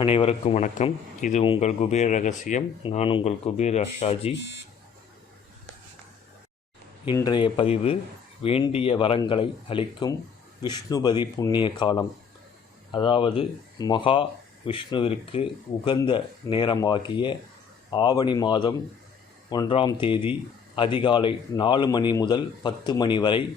அனைவருக்கும் வணக்கம். இது உங்கள் குபேர் ரகசியம். நான் உங்கள் குபேர் அஷாஜி இன்றைய பதிவு வேண்டிய வரங்களை அளிக்கும் விஷ்ணுபதி புண்ணிய காலம். அதாவது மகா விஷ்ணுவிற்கு உகந்த நேரமாகிய ஆவணி மாதம் ஒன்றாம் தேதி அதிகாலை நாலு மணி முதல் பத்து மணி வரை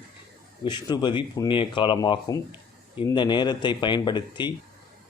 விஷ்ணுபதி புண்ணிய காலமாகும். இந்த நேரத்தை பயன்படுத்தி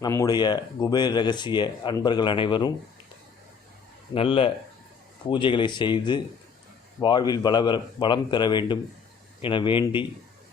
நம்முடைய குபேர் ரகசிய அன்பர்கள் அனைவரும் நல்ல பூஜைகளை செய்து வாழ்வில் பலவர பலம் பெற வேண்டும் என வேண்டி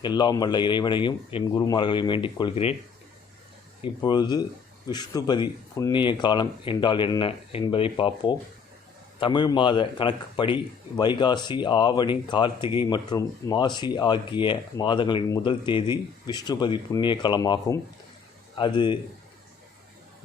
எல்லாம் வல்ல இறைவனையும் என் குருமார்களையும் வேண்டிக் கொள்கிறேன். இப்பொழுது விஷ்ணுபதி புண்ணிய காலம் என்றால் என்ன என்பதை பார்ப்போம். தமிழ் மாத கணக்குப்படி வைகாசி ஆவணி கார்த்திகை மற்றும் மாசி ஆகிய மாதங்களின் முதல் தேதி விஷ்ணுபதி புண்ணிய காலமாகும். அது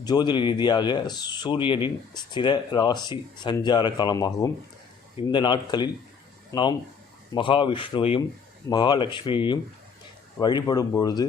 ஜோதிட ரீதியாக சூரியனின் ஸ்திர ராசி சஞ்சார காலமாகும். இந்த நாட்களில் நாம் மகாவிஷ்ணுவையும் மகாலட்சுமியையும் வழிபடும் பொழுது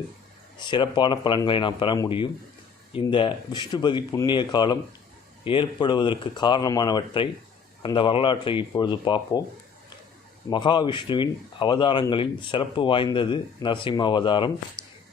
சிறப்பான பலன்களை நாம் பெற முடியும். இந்த விஷ்ணுபதி புண்ணிய காலம் ஏற்படுவதற்கு காரணமானவற்றை அந்த வரலாற்றை இப்பொழுது பார்ப்போம். மகாவிஷ்ணுவின் அவதாரங்களில் சிறப்பு வாய்ந்தது நரசிம்ம அவதாரம்.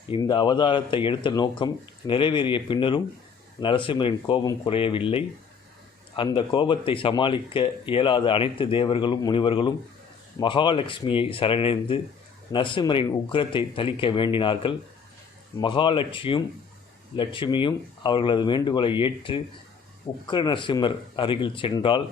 இந்த அவதாரத்தை எடுத்த நோக்கம் நிறைவேறிய பின்னரும் நரசிம்மரின் கோபம் குறையவில்லை. அந்த கோபத்தை சமாளிக்க இயலாத அனைத்து தேவர்களும் முனிவர்களும் மகாலட்சுமியை சரணடைந்து நரசிம்மரின் உக்கிரத்தை தணிக்க வேண்டினார்கள். மகாலட்சுமியும் லட்சுமியும் அவர்களது வேண்டுகோளை ஏற்று உக்கிர நரசிம்மர் அருகில் சென்றால்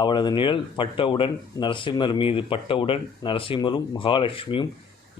அவளது நிழல் பட்டவுடன் நரசிம்மர் மீது பட்டவுடன் நரசிம்மரும் மகாலட்சுமியும்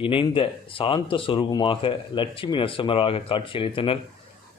இணைந்த சாந்த சொரூபமாக லட்சுமி நரசிம்மராக காட்சியளித்தனர்.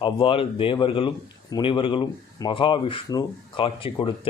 அவ்வாறு தேவர்களும் முனிவர்களும் மகாவிஷ்ணு காட்சி கொடுத்த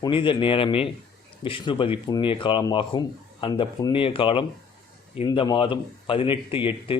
புனித நேரமே விஷ்ணுபதி புண்ணிய காலமாகும். அந்த புண்ணிய காலம் இந்த மாதம் பதினெட்டு எட்டு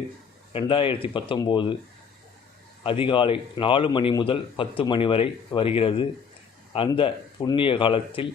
ரெண்டாயிரத்தி பத்தொம்போது அதிகாலை நாலு மணி முதல் பத்து மணி வரை வருகிறது. அந்த புண்ணிய காலத்தில்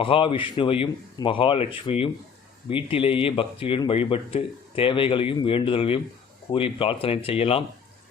மகாவிஷ்ணுவையும் மகாலட்சுமியும் வீட்டிலேயே பக்தியுடன் வழிபட்டு தேவைகளையும் வேண்டுதல்களையும் கூறி பிரார்த்தனை செய்யலாம்.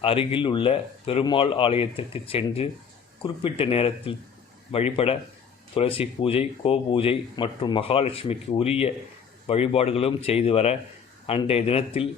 அருகில் உள்ள பெருமாள் ஆலயத்திற்கு சென்று குறிப்பிட்ட நேரத்தில் வழிபட துளசி பூஜை கோ பூஜை மற்றும் மகாலட்சுமிக்கு உரிய வழிபாடுகளும் செய்து வர அன்றைய தினத்தில்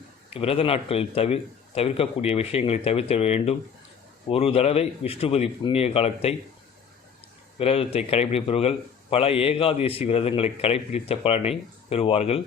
விரத நாட்களில் தவி தவிர்க்கக்கூடிய விஷயங்களை தவிர்த்த வேண்டும். ஒரு தடவை விஷ்ணுபதி புண்ணிய காலத்தை விரதத்தை கடைபிடிப்பவர்கள் பல ஏகாதேசி விரதங்களை கடைபிடித்த பலனை பெறுவார்கள்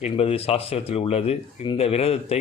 என்பது சாஸ்திரத்தில் உள்ளது. இந்த விரதத்தை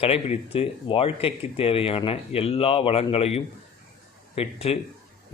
கடைபிடித்து வாழ்க்கைக்கு தேவையான எல்லா வளங்களையும் பெற்று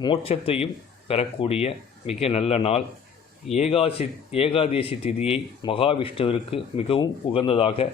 மோட்சத்தையும் பெறக்கூடிய மிக நல்ல நாள். ஏகாசி ஏகாதேசி திதியை மகாவிஷ்ணுவிற்கு மிகவும் உகந்ததாக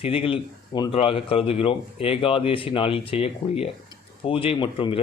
திதிகள் ஒன்றாக கருதுகிறோம். ஏகாதேசி நாளில் செய்யக்கூடிய பூஜை மற்றும் விர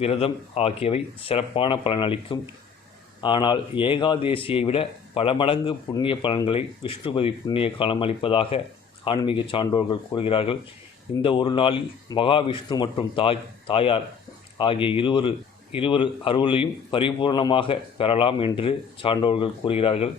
விரதம் ஆகியவை சிறப்பான பலனளிக்கும் ஆனால் ஏகாதேசியை விட பல மடங்கு புண்ணிய பலன்களை விஷ்ணுபதி புண்ணிய காலம் அளிப்பதாக ஆன்மீக சான்றோர்கள் கூறுகிறார்கள் இந்த ஒரு நாளில் மகாவிஷ்ணு மற்றும் தாய் தாயார் ஆகிய இருவரு இருவரு அருளையும் பரிபூர்ணமாக பெறலாம் என்று சான்றோர்கள் கூறுகிறார்கள்.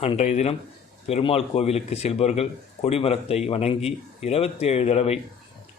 அன்றைய தினம் பெருமாள் கோவிலுக்கு செல்பவர்கள் கொடிமரத்தை வணங்கி இருபத்தேழு தடவை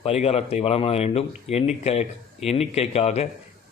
பரிகாரத்தை வழங்க வேண்டும். எண்ணிக்கை எண்ணிக்கைக்காக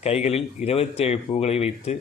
கைகளில் இருபத்தேழு பூக்களை வைத்து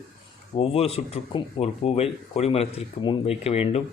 ஒவ்வொரு சுற்றுக்கும் ஒரு பூவை கொடிமரத்திற்கு முன் வைக்க வேண்டும்.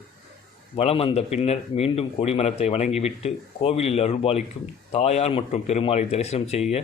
வலம் வந்த பின்னர் மீண்டும் கொடிமரத்தை வணங்கிவிட்டு கோவிலில் அருள்பாலிக்கும் தாயார் மற்றும் பெருமாளை தரிசனம் செய்ய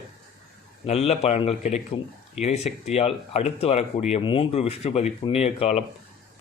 நல்ல பலன்கள் கிடைக்கும். இறைசக்தியால் அடுத்து வரக்கூடிய மூன்று விஷ்ணுபதி புண்ணிய காலம்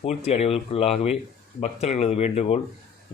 பூர்த்தி அடைவதற்குள்ளாகவே பக்தர்களது வேண்டுகோள்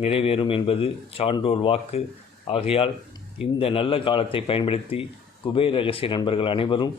நிறைவேறும் என்பது சான்றோர் வாக்கு. ஆகையால் இந்த நல்ல காலத்தை பயன்படுத்தி குபேர் ரகசிய நண்பர்கள் அனைவரும்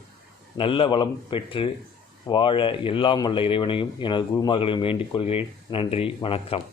நல்ல வளம் பெற்று வாழ எல்லாம் வல்ல இறைவனையும் எனது குருமார்களையும் வேண்டிக் கொள்கிறேன். நன்றி வணக்கம்.